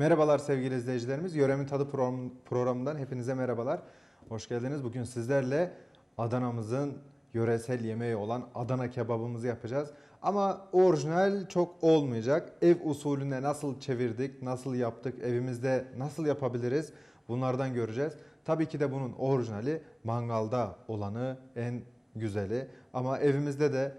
Merhabalar sevgili izleyicilerimiz. Yöremin Tadı program- programından hepinize merhabalar. Hoş geldiniz. Bugün sizlerle Adana'mızın yöresel yemeği olan Adana kebabımızı yapacağız. Ama orijinal çok olmayacak. Ev usulüne nasıl çevirdik, nasıl yaptık, evimizde nasıl yapabiliriz bunlardan göreceğiz. Tabii ki de bunun orijinali mangalda olanı en güzeli. Ama evimizde de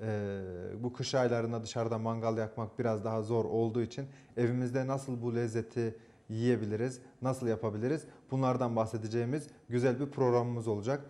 e, bu kış aylarında dışarıda mangal yakmak biraz daha zor olduğu için evimizde nasıl bu lezzeti yiyebiliriz, nasıl yapabiliriz bunlardan bahsedeceğimiz güzel bir programımız olacak.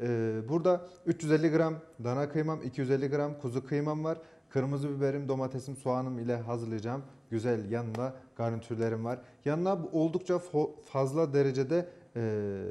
E, burada 350 gram dana kıymam, 250 gram kuzu kıymam var. Kırmızı biberim, domatesim, soğanım ile hazırlayacağım. Güzel yanında garnitürlerim var. Yanına oldukça fazla derecede e,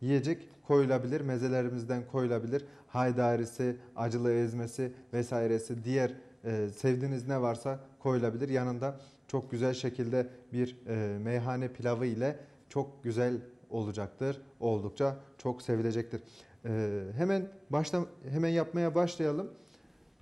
yiyecek koyulabilir. Mezelerimizden koyulabilir. Haydarisi, acılı ezmesi vesairesi diğer e, sevdiğiniz ne varsa koyulabilir. Yanında çok güzel şekilde bir e, meyhane pilavı ile çok güzel olacaktır. Oldukça çok sevilecektir. E, hemen başta hemen yapmaya başlayalım.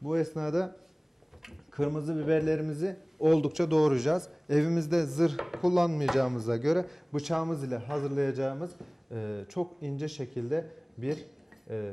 Bu esnada kırmızı biberlerimizi oldukça doğrayacağız. Evimizde zırh kullanmayacağımıza göre bıçağımız ile hazırlayacağımız e, çok ince şekilde bir e,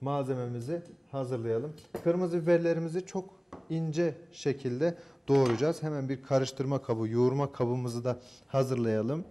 malzememizi hazırlayalım. Kırmızı biberlerimizi çok ince şekilde doğrayacağız. Hemen bir karıştırma kabı, yoğurma kabımızı da hazırlayalım.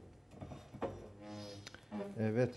Evet.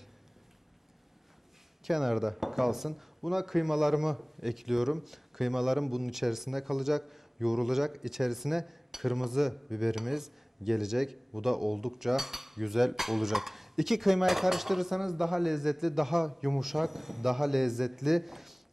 Kenarda kalsın. Buna kıymalarımı ekliyorum. Kıymalarım bunun içerisinde kalacak, yoğrulacak. İçerisine kırmızı biberimiz gelecek. Bu da oldukça güzel olacak. İki kıymayı karıştırırsanız daha lezzetli, daha yumuşak, daha lezzetli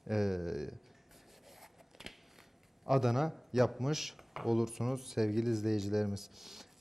eee, Adana yapmış olursunuz sevgili izleyicilerimiz.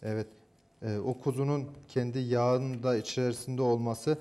Evet, e, o kuzunun kendi yağının da içerisinde olması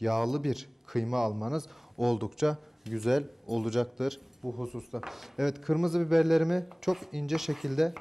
yağlı bir kıyma almanız oldukça güzel olacaktır bu hususta. Evet, kırmızı biberlerimi çok ince şekilde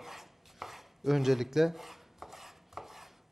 öncelikle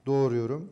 doğruyorum.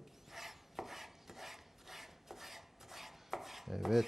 Evet.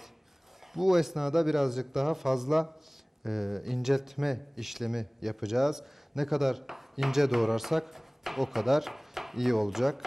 Bu esnada birazcık daha fazla e, inceltme işlemi yapacağız. Ne kadar ince doğrarsak o kadar iyi olacak.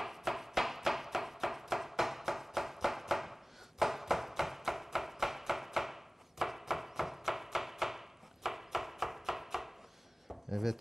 Evet,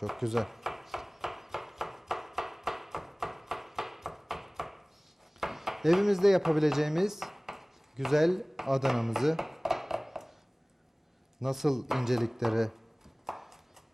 çok güzel. Evimizde yapabileceğimiz güzel Adana'mızı nasıl incelikleri,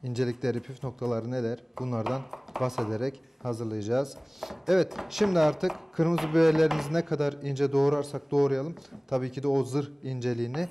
incelikleri, püf noktaları neler bunlardan bahsederek hazırlayacağız. Evet, şimdi artık kırmızı biberlerimizi ne kadar ince doğrarsak doğrayalım. Tabii ki de o zırh inceliğini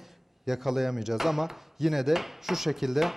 yakalayamayacağız ama yine de şu şekilde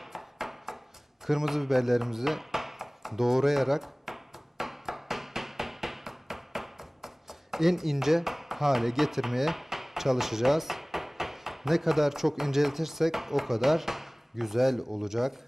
kırmızı biberlerimizi doğrayarak en ince hale getirmeye çalışacağız. Ne kadar çok inceltirsek o kadar güzel olacak.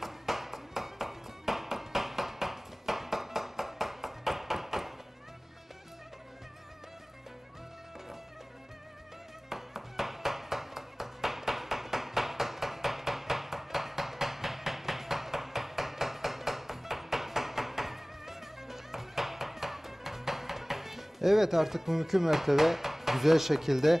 Evet artık mümkün mertebe güzel şekilde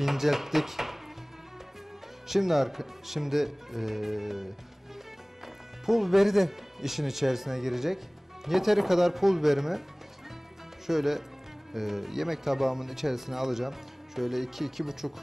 incelttik. Şimdi arka, şimdi eee pul biberi de işin içerisine girecek. Yeteri kadar pul biberimi şöyle eee, yemek tabağımın içerisine alacağım. Şöyle iki iki buçuk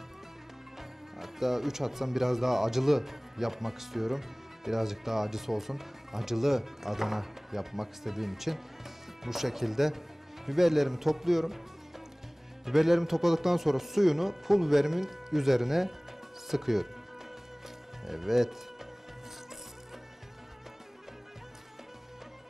Hatta 3 atsam biraz daha acılı yapmak istiyorum. Birazcık daha acısı olsun. Acılı Adana yapmak istediğim için bu şekilde biberlerimi topluyorum. Biberlerimi topladıktan sonra suyunu pul biberimin üzerine sıkıyorum. Evet.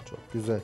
Çok güzel.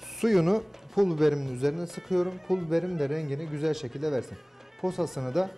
Suyunu pul biberimin üzerine sıkıyorum. Pul biberim de rengini güzel şekilde versin. Posasını da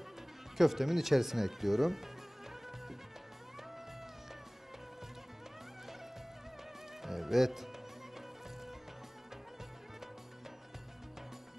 köftemin içerisine ekliyorum. Evet.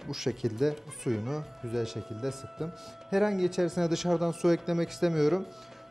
Bu şekilde suyunu güzel şekilde sıktım. Herhangi içerisine dışarıdan su eklemek istemiyorum.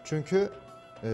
Çünkü eee,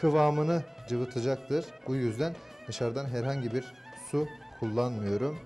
kıvamını cıvıtacaktır. Bu yüzden dışarıdan herhangi bir su kullanmıyorum.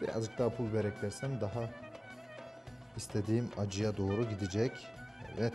Birazcık daha pul biber daha istediğim acıya doğru gidecek. Evet.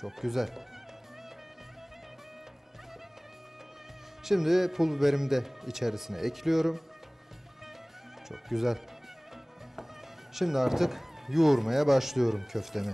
Çok güzel. Şimdi pul biberimi de içerisine ekliyorum. Çok güzel. Şimdi artık yoğurmaya başlıyorum köftemi.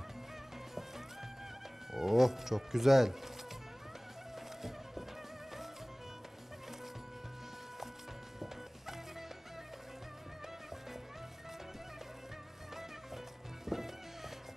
Oh çok güzel.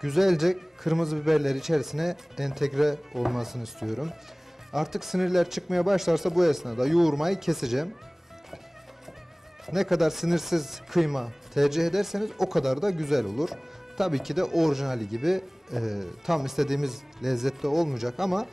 Güzelce kırmızı biberler içerisine entegre olmasını istiyorum. Artık sinirler çıkmaya başlarsa bu esnada yoğurmayı keseceğim. Ne kadar sinirsiz kıyma tercih ederseniz o kadar da güzel olur. Tabii ki de orijinali gibi e, tam istediğimiz lezzette olmayacak ama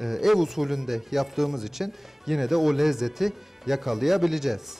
e, ev usulünde yaptığımız için yine de o lezzeti yakalayabileceğiz.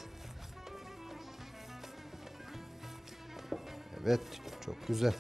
Evet, çok güzel.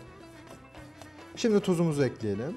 Şimdi tuzumuzu ekleyelim.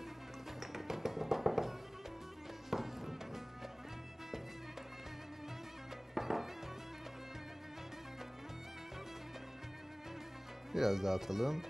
Biraz daha atalım.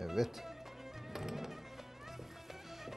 Evet.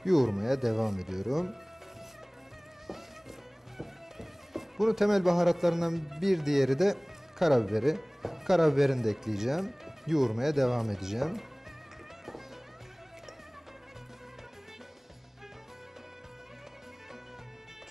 Yoğurmaya devam ediyorum. Bunu temel baharatlarından bir diğeri de karabiberi. Karabiberini de ekleyeceğim. Yoğurmaya devam edeceğim.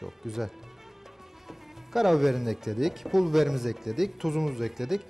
Çok güzel. Karabiberini ekledik, pul biberimizi ekledik, tuzumuzu ekledik.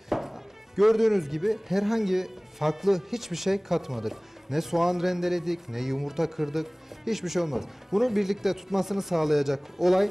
Gördüğünüz gibi herhangi farklı hiçbir şey katmadık. Ne soğan rendeledik, ne yumurta kırdık. Hiçbir şey olmaz. Bunu birlikte tutmasını sağlayacak olay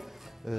eee,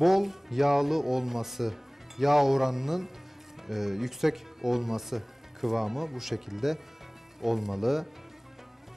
bol yağlı olması, yağ oranının eee, yüksek olması kıvamı bu şekilde olmalı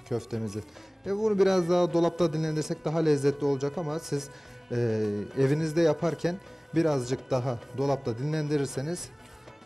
köftemizi. E bunu biraz daha dolapta dinlendirsek daha lezzetli olacak ama siz e, evinizde yaparken birazcık daha dolapta dinlendirirseniz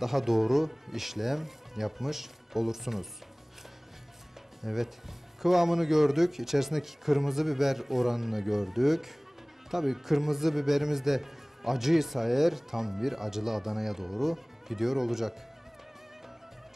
daha doğru işlem yapmış olursunuz. Evet. Kıvamını gördük. İçerisindeki kırmızı biber oranını gördük. Tabii kırmızı biberimiz de acıysa eğer tam bir acılı Adana'ya doğru gidiyor olacak.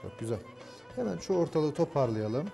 Çok güzel. Hemen şu ortalığı toparlayalım.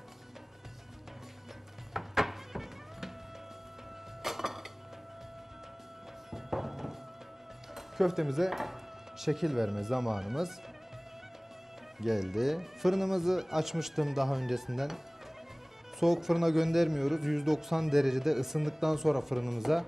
Köftemize şekil verme zamanımız geldi. Fırınımızı açmıştım daha öncesinden. Soğuk fırına göndermiyoruz. 190 derecede ısındıktan sonra fırınımıza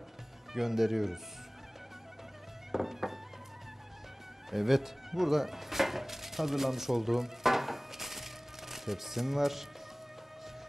gönderiyoruz. Evet, burada hazırlamış olduğum tepsim var.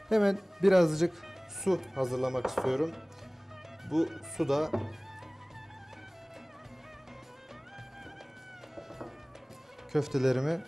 Hemen birazcık su hazırlamak istiyorum. Bu su da köftelerimi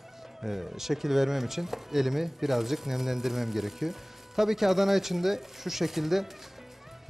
e, şekil vermem için elimi birazcık nemlendirmem gerekiyor. Tabii ki Adana için de şu şekilde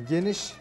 geniş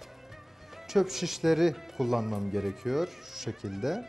çöp şişleri kullanmam gerekiyor şu şekilde.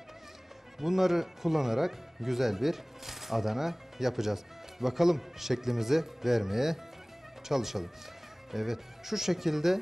Bunları kullanarak güzel bir Adana yapacağız. Bakalım şeklimizi vermeye çalışalım. Evet şu şekilde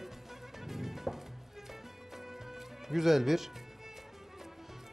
güzel bir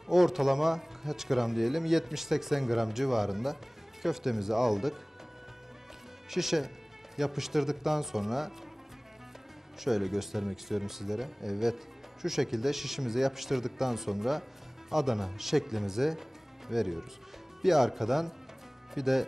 ortalama kaç gram diyelim 70-80 gram civarında köftemizi aldık. Şişe yapıştırdıktan sonra şöyle göstermek istiyorum sizlere. Evet şu şekilde şişimize yapıştırdıktan sonra Adana şeklimizi veriyoruz. Bir arkadan bir de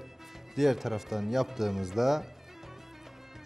diğer taraftan yaptığımızda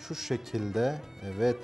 şu şekilde evet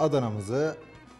Adanamızı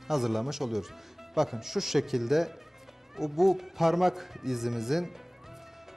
hazırlamış oluyoruz. Bakın şu şekilde bu parmak izimizin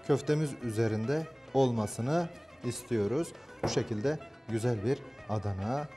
köftemiz üzerinde olmasını istiyoruz. Bu şekilde güzel bir Adana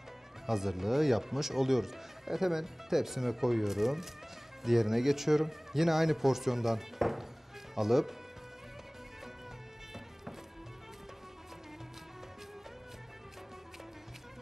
hazırlığı yapmış oluyoruz. Evet hemen tepsime koyuyorum. Diğerine geçiyorum. Yine aynı porsiyondan alıp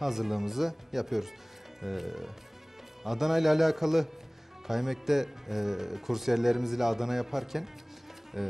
hazırlığımızı yapıyoruz. Ee, Adana ile alakalı Kaymek'te e, kursiyerlerimiz ile Adana yaparken e,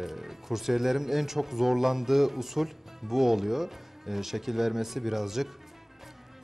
kursiyerlerin en çok zorlandığı usul bu oluyor. E, şekil vermesi birazcık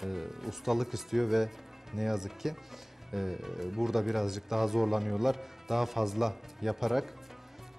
e, ustalık istiyor ve ne yazık ki e, burada birazcık daha zorlanıyorlar. Daha fazla yaparak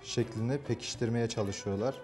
şeklini pekiştirmeye çalışıyorlar.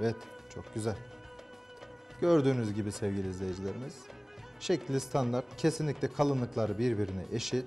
Evet, çok güzel. Gördüğünüz gibi sevgili izleyicilerimiz, şekli standart, kesinlikle kalınlıkları birbirine eşit.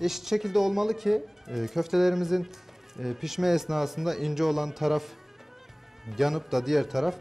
Eşit şekilde olmalı ki e, köftelerimizin e, pişme esnasında ince olan taraf yanıp da diğer taraf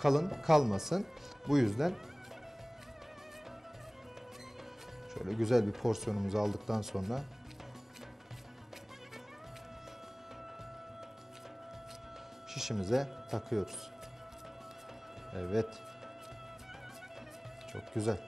kalın kalmasın. Bu yüzden şöyle güzel bir porsiyonumuzu aldıktan sonra şişimize takıyoruz. Evet. Çok güzel.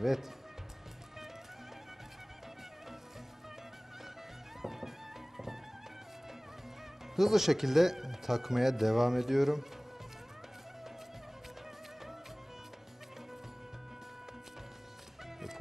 Evet. Hızlı şekilde takmaya devam ediyorum.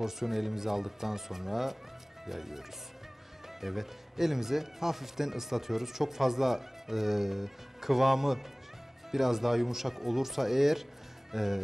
Porsiyonu elimize aldıktan sonra yayıyoruz. Evet, elimizi hafiften ıslatıyoruz. Çok fazla e, kıvamı biraz daha yumuşak olursa eğer e,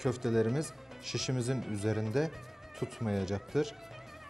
köftelerimiz şişimizin üzerinde tutmayacaktır.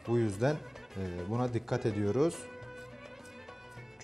Bu yüzden e, buna dikkat ediyoruz.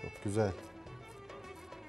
Çok güzel.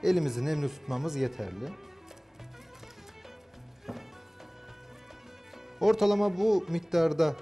Elimizi nemli tutmamız yeterli. Ortalama bu miktarda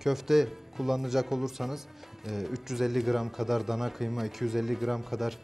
köfte kullanacak olursanız e, 350 gram kadar dana kıyma, 250 gram kadar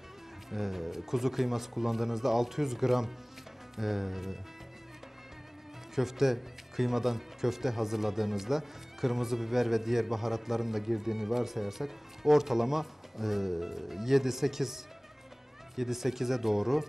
e, kuzu kıyması kullandığınızda 600 gram e, köfte kıymadan köfte hazırladığınızda kırmızı biber ve diğer baharatların da girdiğini varsayarsak ortalama e, 7-8 7-8'e doğru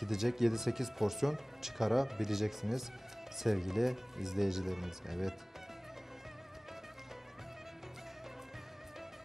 gidecek 7-8 porsiyon çıkarabileceksiniz sevgili izleyicilerimiz. Evet.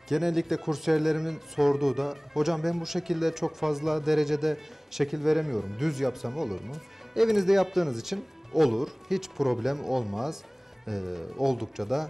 Genellikle kursiyerlerimin sorduğu da hocam ben bu şekilde çok fazla derecede şekil veremiyorum. Düz yapsam olur mu? Evinizde yaptığınız için olur. Hiç problem olmaz. Ee, oldukça da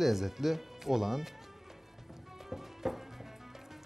lezzetli olan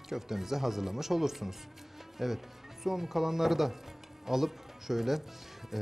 köftemizi hazırlamış olursunuz. Evet, son kalanları da alıp şöyle eee,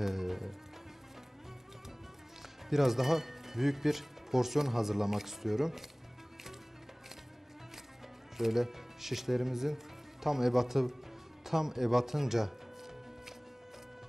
biraz daha büyük bir porsiyon hazırlamak istiyorum. Şöyle şişlerimizin tam ebatı tam ebatınca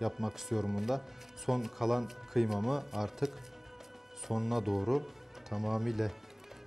yapmak istiyorum bunda. Son kalan kıymamı artık sonuna doğru tamamıyla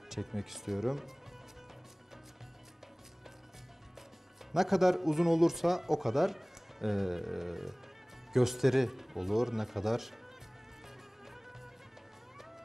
çekmek istiyorum. Ne kadar uzun olursa o kadar eee, gösteri olur. Ne kadar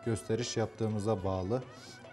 gösteriş yaptığımıza bağlı.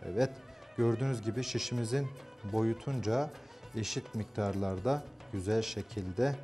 Evet gördüğünüz gibi şişimizin boyutunca eşit miktarlarda güzel şekilde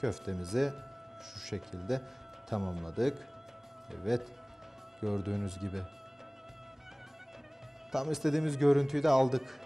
köftemizi şu şekilde tamamladık. Evet gördüğünüz gibi tam istediğimiz görüntüyü de aldık.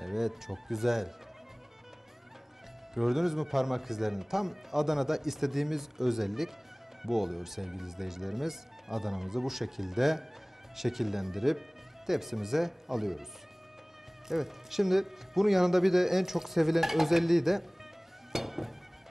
Evet çok güzel. Gördünüz mü parmak izlerini? Tam Adana'da istediğimiz özellik bu oluyor sevgili izleyicilerimiz. Adana'mızı bu şekilde şekillendirip tepsimize alıyoruz. Evet şimdi bunun yanında bir de en çok sevilen özelliği de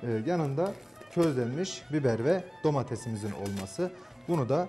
e, yanında közlenmiş biber ve domatesimizin olması. Bunu da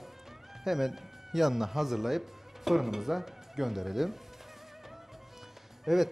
hemen yanına hazırlayıp fırınımıza gönderelim. Evet.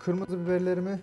Kırmızı biberlerimi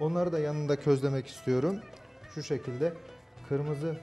onları da yanında közlemek istiyorum. Şu şekilde kırmızı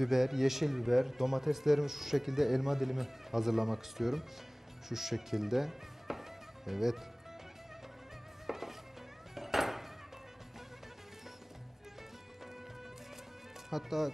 biber, yeşil biber, domateslerimi şu şekilde elma dilimi hazırlamak istiyorum. Şu şekilde. Evet. Hatta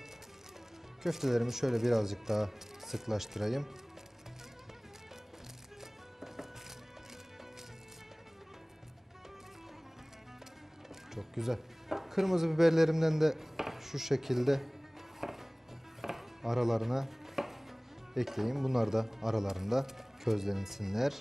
köftelerimi şöyle birazcık daha sıklaştırayım. Çok güzel. Kırmızı biberlerimden de şu şekilde aralarına ekleyin. Bunlar da aralarında közlensinler.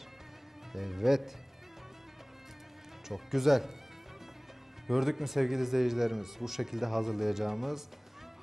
Evet. Çok güzel. Gördük mü sevgili izleyicilerimiz? Bu şekilde hazırlayacağımız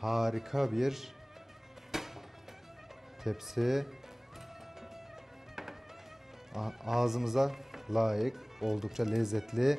harika bir tepsi. Ağzımıza layık, oldukça lezzetli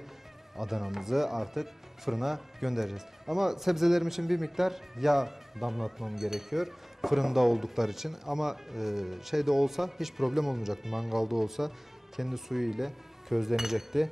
Adana'mızı artık fırına göndereceğiz. Ama sebzelerim için bir miktar yağ damlatmam gerekiyor. Fırında oldukları için ama e, şeyde olsa hiç problem olmayacak. Mangalda olsa kendi suyu ile közlenecekti.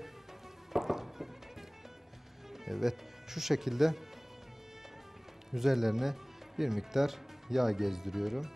Evet şu şekilde üzerlerine bir miktar yağ gezdiriyorum.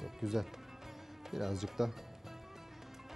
Çok güzel. Birazcık da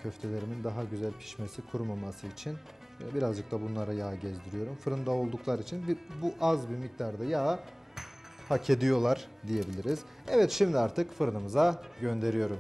köftelerimin daha güzel pişmesi, kurumaması için birazcık da bunlara yağ gezdiriyorum. Fırında oldukları için bir, bu az bir miktarda yağ hak ediyorlar diyebiliriz. Evet şimdi artık fırınımıza gönderiyorum.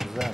Güzel.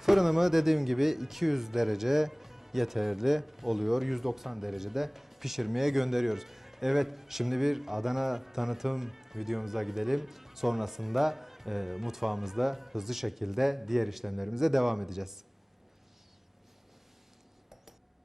Fırınımı dediğim gibi 200 derece yeterli oluyor. 190 derecede pişirmeye gönderiyoruz. Evet şimdi bir Adana tanıtım videomuza gidelim. Sonrasında e, mutfağımızda hızlı şekilde diğer işlemlerimize devam edeceğiz.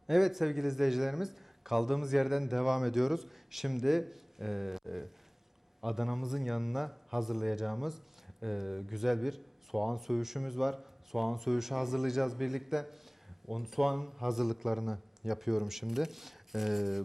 Evet sevgili izleyicilerimiz kaldığımız yerden devam ediyoruz. Şimdi e, Adana'mızın yanına hazırlayacağımız e, güzel bir soğan söğüşümüz var. Soğan söğüşü hazırlayacağız birlikte. Onun soğan hazırlıklarını yapıyorum şimdi. E,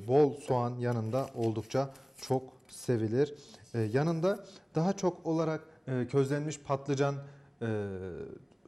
bol soğan yanında oldukça çok sevilir. E, yanında daha çok olarak e, közlenmiş patlıcan e,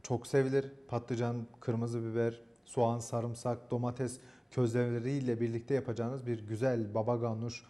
çok sevilir. Patlıcan, kırmızı biber, soğan, sarımsak, domates közlemeleriyle birlikte yapacağınız bir güzel baba ganoush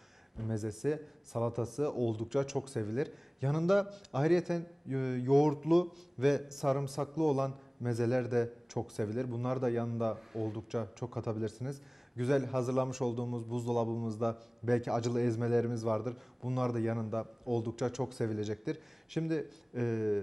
mezesi, salatası oldukça çok sevilir. Yanında ayrıyeten e, yoğurtlu ve sarımsaklı olan mezeler de çok sevilir. Bunlar da yanında oldukça çok katabilirsiniz. Güzel hazırlamış olduğumuz buzdolabımızda belki acılı ezmelerimiz vardır. Bunlar da yanında oldukça çok sevilecektir. Şimdi e,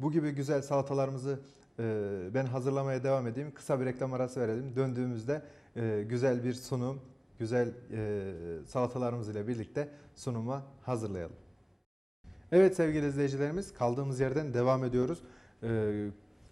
bu gibi güzel salatalarımızı e, ben hazırlamaya devam edeyim. Kısa bir reklam arası verelim. Döndüğümüzde e, güzel bir sunum, güzel e, salatalarımız ile birlikte sunuma hazırlayalım. Evet sevgili izleyicilerimiz kaldığımız yerden devam ediyoruz. Ee,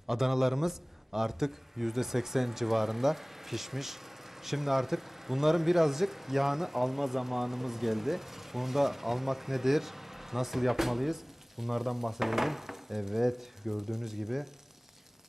Adanalarımız artık %80 civarında pişmiş. Şimdi artık bunların birazcık yağını alma zamanımız geldi. Bunu da almak nedir? Nasıl yapmalıyız? Bunlardan bahsedelim. Evet gördüğünüz gibi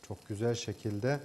çok güzel şekilde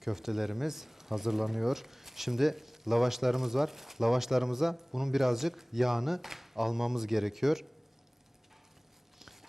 köftelerimiz hazırlanıyor. Şimdi lavaşlarımız var. Lavaşlarımıza bunun birazcık yağını almamız gerekiyor.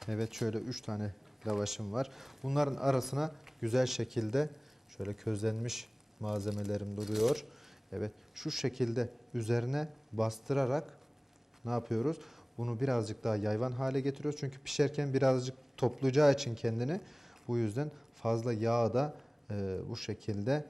Evet şöyle 3 tane lavaşım var. Bunların arasına güzel şekilde şöyle közlenmiş malzemelerim duruyor. Evet şu şekilde üzerine bastırarak ne yapıyoruz? Bunu birazcık daha yayvan hale getiriyoruz. Çünkü pişerken birazcık toplayacağı için kendini bu yüzden fazla yağı da e, bu şekilde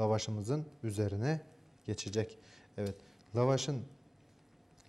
lavaşımızın üzerine geçecek. Evet lavaşın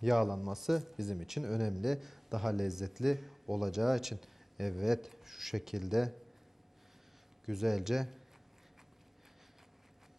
yağlanması bizim için önemli. Daha lezzetli olacağı için. Evet şu şekilde güzelce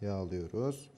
yağlıyoruz.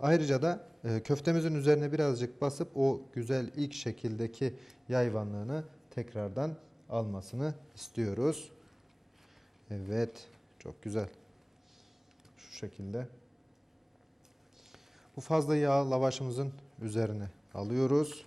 Ayrıca da e, köftemizin üzerine birazcık basıp o güzel ilk şekildeki yayvanlığını tekrardan almasını istiyoruz. Evet çok güzel. Şu şekilde. Bu fazla yağ lavaşımızın üzerine alıyoruz.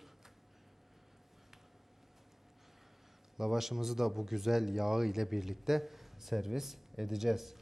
Lavaşımızı da bu güzel yağı ile birlikte servis edeceğiz.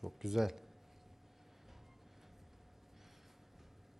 Çok güzel.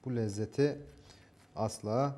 Bu lezzeti asla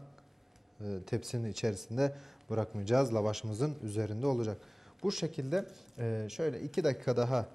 e, tepsinin içerisinde bırakmayacağız. Lavaşımızın üzerinde olacak. Bu şekilde e, şöyle 2 dakika daha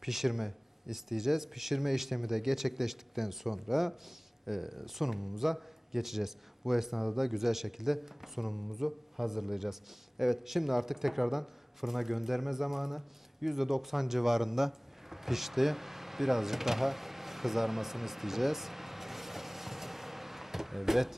pişirme isteyeceğiz. Pişirme işlemi de gerçekleştikten sonra e, sunumumuza geçeceğiz. Bu esnada da güzel şekilde sunumumuzu hazırlayacağız. Evet şimdi artık tekrardan fırına gönderme zamanı. %90 civarında pişti. Birazcık daha kızarmasını isteyeceğiz. Evet.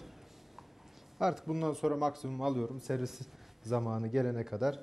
Artık bundan sonra maksimum alıyorum. Servis zamanı gelene kadar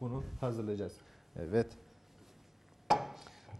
bunu hazırlayacağız. Evet.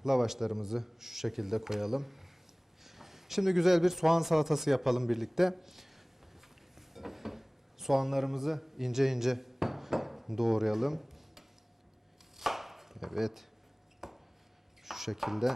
Lavaşlarımızı şu şekilde koyalım. Şimdi güzel bir soğan salatası yapalım birlikte. Soğanlarımızı ince ince doğrayalım. Evet. Şu şekilde.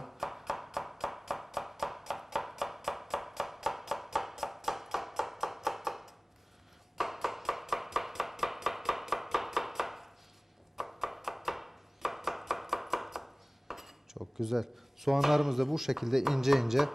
Çok güzel. Soğanlarımızı da bu şekilde ince ince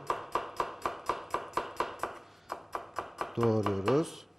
doğruyoruz.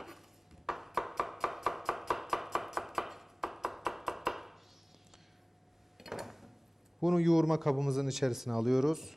Bunu yoğurma kabımızın içerisine alıyoruz.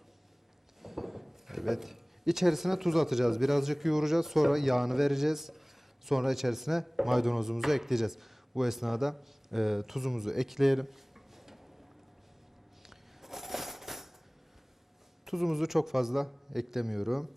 Evet. İçerisine tuz atacağız. Birazcık yoğuracağız. Sonra yağını vereceğiz. Sonra içerisine maydanozumuzu ekleyeceğiz. Bu esnada e, tuzumuzu ekleyelim. Tuzumuzu çok fazla eklemiyorum.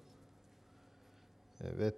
Evet.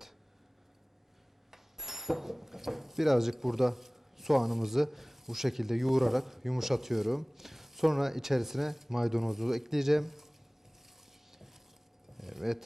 Birazcık burada soğanımızı bu şekilde yoğurarak yumuşatıyorum. Sonra içerisine maydanozu ekleyeceğim. Evet.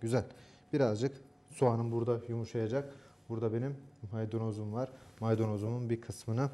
Güzel. Birazcık soğanım burada yumuşayacak. Burada benim maydanozum var. Maydanozumun bir kısmını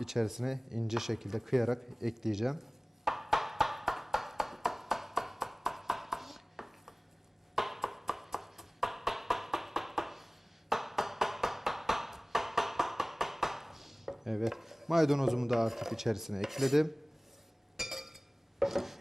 içerisine ince şekilde kıyarak ekleyeceğim. Evet. Maydanozumu da artık içerisine ekledim.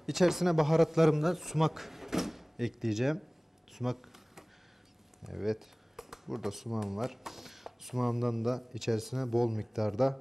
İçerisine baharatlarımda sumak ekleyeceğim. Sumak. Evet. Burada sumağım var. Sumağımdan da içerisine bol miktarda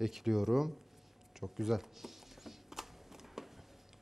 ekliyorum. Çok güzel.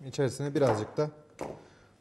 İçerisine birazcık da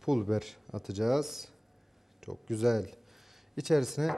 pul biber atacağız. Çok güzel. İçerisine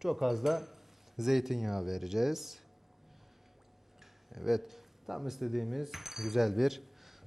çok az da zeytinyağı vereceğiz. Evet, tam istediğimiz güzel bir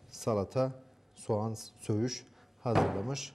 salata, soğan söğüş hazırlamış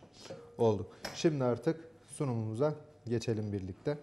olduk. Şimdi artık sunumumuza geçelim birlikte.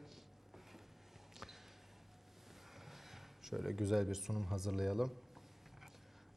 Şöyle güzel bir sunum hazırlayalım.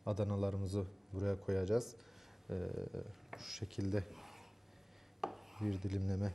Adanalarımızı buraya koyacağız. Ee, şu şekilde bir dilimleme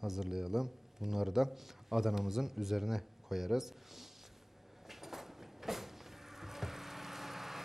hazırlayalım. Bunları da Adana'mızın üzerine koyarız.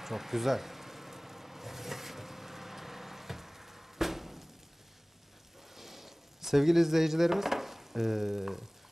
Çok güzel. Sevgili izleyicilerimiz, eee,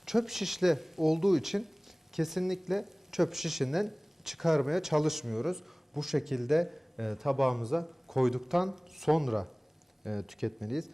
çöp şişli olduğu için kesinlikle çöp şişinden çıkarmaya çalışmıyoruz. Bu şekilde eee, tabağımıza koyduktan sonra eee, tüketmeliyiz.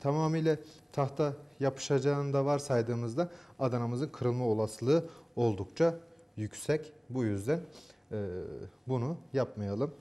Tamamıyla tahta yapışacağını da varsaydığımızda Adana'mızın kırılma olasılığı oldukça yüksek. Bu yüzden bunu yapmayalım.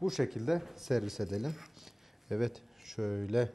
Bu şekilde servis edelim. Evet şöyle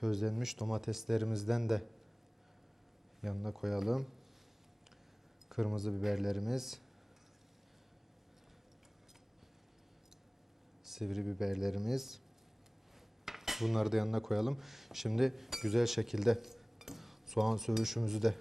közlenmiş domateslerimizden de yanına koyalım. Kırmızı biberlerimiz. Sivri biberlerimiz. Bunları da yanına koyalım. Şimdi güzel şekilde soğan söğüşümüzü de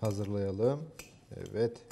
hazırlayalım. Evet.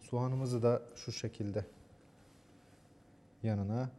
Soğanımızı da şu şekilde yanına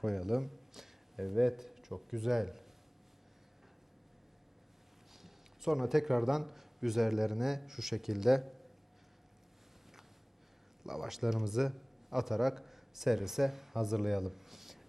koyalım. Evet, çok güzel. Sonra tekrardan üzerlerine şu şekilde lavaşlarımızı atarak servise hazırlayalım.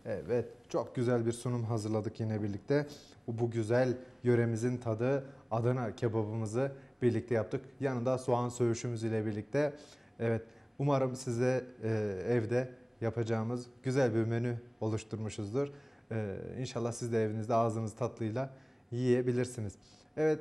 Evet, çok güzel bir sunum hazırladık yine birlikte. Bu, güzel yöremizin tadı Adana kebabımızı birlikte yaptık. Yanında soğan söğüşümüz ile birlikte. Evet umarım size e, evde yapacağımız güzel bir menü oluşturmuşuzdur. E, inşallah siz de evinizde ağzınız tatlıyla yiyebilirsiniz. Evet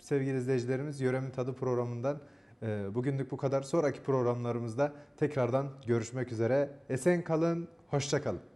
sevgili izleyicilerimiz Yöremin Tadı programından e, bugünlük bu kadar. Sonraki programlarımızda tekrardan görüşmek üzere. Esen kalın, hoşça kalın.